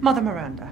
Mother Miranda.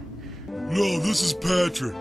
No, this is Patrick.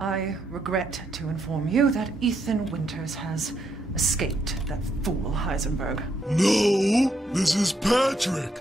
I regret to inform you that Ethan Winters has escaped that fool Heisenberg. No, this is Patrick.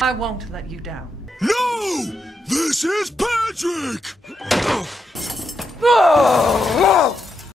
I won't let you down. No, this is Patrick.